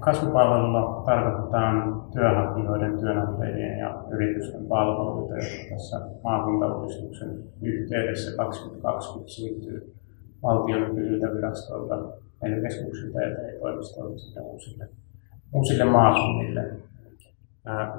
Kasvupalvelulla tarkoitetaan työnhakijoiden, työnantajien ja yritysten palveluita, jotka tässä maakuntauudistuksen yhteydessä 2020 siirtyy valtion nykyisiltä virastolta, ely keskuksilta ja TE-toimistoilta uusille, uusille maakunnille.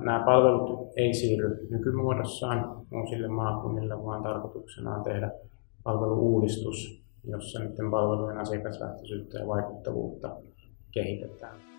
Nämä palvelut ei siirry nykymuodossaan uusille maakunnille, vaan tarkoituksena on tehdä palveluuudistus, jossa palvelujen asiakaslähtöisyyttä ja vaikuttavuutta kehitetään.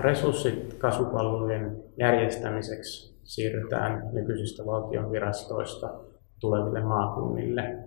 Resurssit kasvupalvelujen järjestämiseksi siirretään nykyisistä valtion virastoista tuleville maakunnille.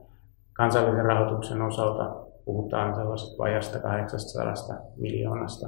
Kansallisen rahoituksen osalta puhutaan sellaisesta vajasta 800 miljoonasta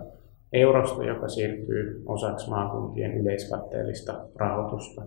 eurosta, joka siirtyy osaksi maakuntien yleiskatteellista rahoitusta.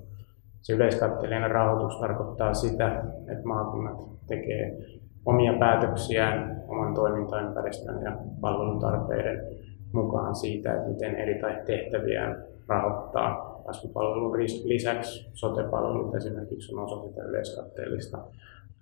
Se yleiskatteellinen rahoitus tarkoittaa sitä, että maakunnat tekee omia päätöksiään oman toimintaympäristön ja palveluntarpeiden mukaan siitä, että miten eri tehtäviään rahoittaa. Kasvupalvelun lisäksi sote-palvelut esimerkiksi on osa sitä yleiskatteellista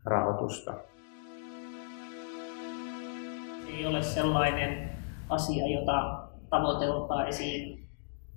rahoitusta. Ei ole sellainen asia, jota tavoiteltaisiin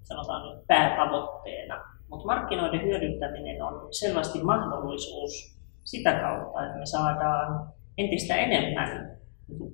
sanotaan nyt päätavoitteena, mutta markkinoiden hyödyntäminen on selvästi mahdollisuus sitä kautta, että me saadaan entistä enemmän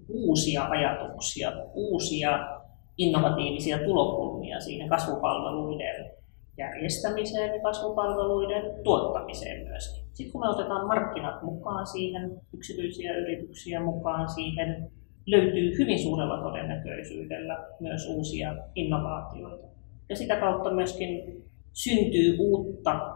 uusia ajatuksia, uusia innovatiivisia tulokulmia siihen kasvupalveluiden järjestämiseen ja kasvupalveluiden tuottamiseen myöskin. Sitten kun me otetaan markkinat mukaan siihen, yksityisiä yrityksiä mukaan siihen, löytyy hyvin suurella todennäköisyydellä myös uusia innovaatioita. Ja sitä kautta myöskin syntyy uutta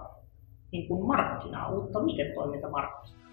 niin kuin markkinaa, uutta liiketoimintamarkkinaa.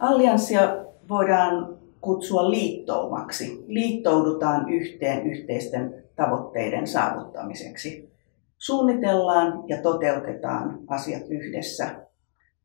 Allianssia voidaan kutsua liittoumaksi. Liittoudutaan yhteen yhteisten tavoitteiden saavuttamiseksi. Suunnitellaan ja toteutetaan asiat yhdessä.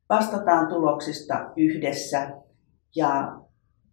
Vastataan tuloksista yhdessä ja,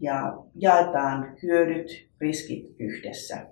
ja jaetaan hyödyt, riskit yhdessä.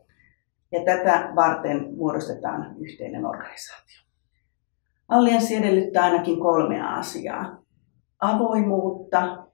Ja tätä varten muodostetaan yhteinen organisaatio. Allianssi edellyttää ainakin kolmea asiaa. Avoimuutta,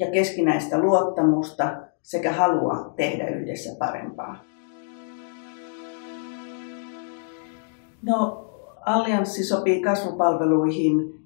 ja keskinäistä luottamusta sekä halua tehdä yhdessä parempaa. No, allianssi sopii kasvupalveluihin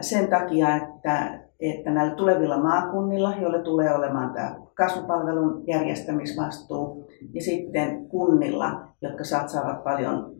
sen takia, että, että näillä tulevilla maakunnilla, joille tulee olemaan tämä kasvupalvelun järjestämisvastuu, ja sitten kunnilla, jotka satsaavat paljon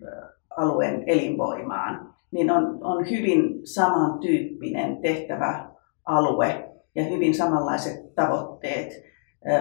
alueen elinvoimaan, niin on, on hyvin samantyyppinen tehtävä alue ja hyvin samanlaiset tavoitteet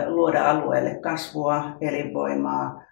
luoda alueelle kasvua, elinvoimaa,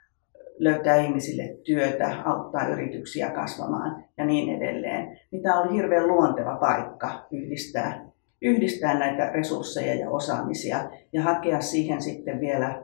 löytää ihmisille työtä, auttaa yrityksiä kasvamaan ja niin edelleen. Niin tämä on hirveän luonteva paikka yhdistää, yhdistää näitä resursseja ja osaamisia ja hakea siihen sitten vielä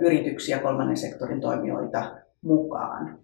yrityksiä, kolmannen sektorin toimijoita mukaan.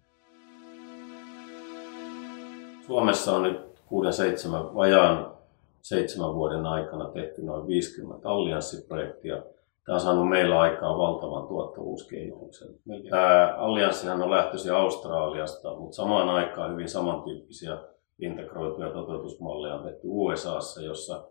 Suomessa on nyt 6-7 vajaan seitsemän vuoden aikana tehty noin 50 allianssiprojektia. Tämä on saanut meillä aikaa valtavan tuottavuuskehityksen. Tämä allianssihan on lähtöisin Australiasta, mutta samaan aikaan hyvin samantyyppisiä integroituja toteutusmalleja on tehty USAssa, jossa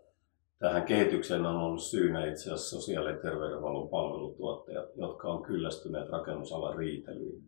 tähän kehitykseen on ollut syynä itse asiassa sosiaali- ja terveydenhuollon palvelutuottajat, jotka on kyllästyneet rakennusalan riitelyyn.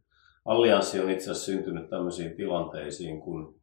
Allianssi on itse asiassa syntynyt tämmöisiin tilanteisiin, kun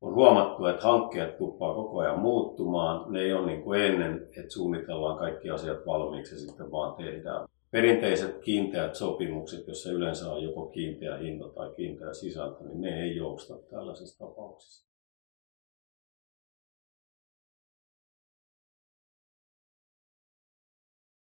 on huomattu, että hankkeet tuppaa koko ajan muuttumaan. Ne ei ole niin kuin ennen, että suunnitellaan kaikki asiat valmiiksi ja sitten vaan tehdään. Perinteiset kiinteät sopimukset, joissa yleensä on joko kiinteä hinta tai kiinteä sisältö, niin ne ei jousta tällaisissa tapauksissa.